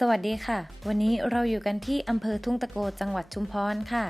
สวัสดีค่ะ วันนี้เราอยู่กันที่อำเภอทุ่งตะโกจังหวัดชุมพรค่ะ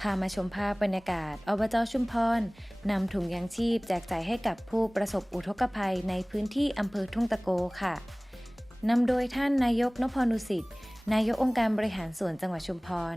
พามาชมภาพบรรยากาศอบจชุมพรนำถุงยางชีพแจกจ่ายให้กับผู้ประสบอุทกภัยในพื้นที่อำเภอทุ่งตะโกค่ะนำโดยท่านนายกนพนุสิทธิ์นายกองค์การบริหารส่วนจังหวัดชุมพร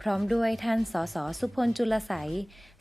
พร้อมด้วยท่านสสสุพลจุลใสย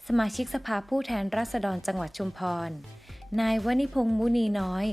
สมาชิกสภาผู้แทนราษฎรจังหวัดชุมพร นายวณิพงษ์มุนีน้อย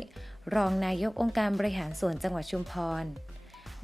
รองนายกองค์การบริหารส่วนจังหวัดชุมพร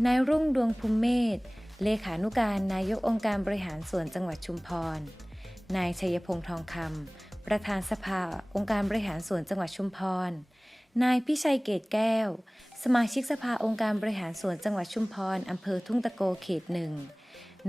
นายรุ่งดวงภูมิเมธเลขานุการนายกองค์การบริหารส่วนจังหวัดชุมพร นายชัยพงษ์ทองคำประธานสภาองค์การบริหารส่วนจังหวัดชุมพร นายพิชัยเกตแก้ว สมาชิกสภาองค์การบริหารส่วนจังหวัดชุมพรอำเภอทุ่งตะโกเขตหนึ่ง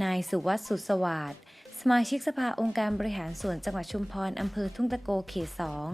นายสุวัสดิ์สุสวัสดิ์สมาชิกสภาองค์การบริหารส่วนจังหวัดชุมพรอำเภอทุ่งตะโกเขตสอง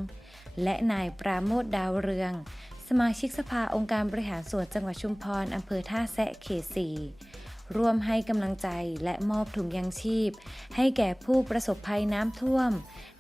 และนายปราโมทดาวเรือง มาชิกสภาองค์การบริหารส่วนจังหวัดชุมพรอำเภอท่าแซะเขตสี่ร่วมให้กำลังใจและมอบถุงยางชีพ ให้แก่ผู้ประสบภัยน้ำท่วม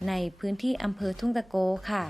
ในพื้นที่อำเภอทุ่งตะโกค่ะ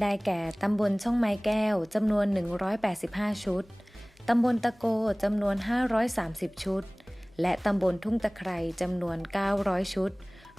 ได้แก่ตำบลช่องไม้แก้วจำนวน 185 ชุด ตำบลตะโกจำนวน 530 ชุด และตำบลทุ่งตะไคร่จำนวน 900 ชุด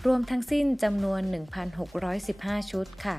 รวมทั้งสิ้นจำนวน 1,615 ชุดค่ะ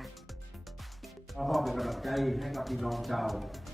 ก็ขอเป็นกำลังใจให้กับพี่น้องชาว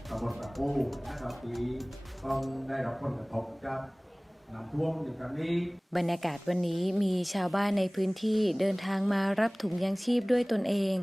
ตำบลตะปูนะครับที่ต้องได้รับผลกระทบจากน้ำท่วมในครั้งนี้ บรรยากาศวันนี้มีชาวบ้านในพื้นที่เดินทางมารับถุงยางชีพด้วยตนเอง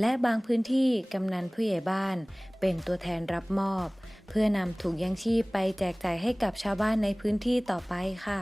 และบางพื้นที่กำนันผู้ใหญ่บ้านเป็นตัวแทนรับมอบ เพื่อนำถุงยางชีพไปแจกจ่ายให้กับชาวบ้านในพื้นที่ต่อไปค่ะ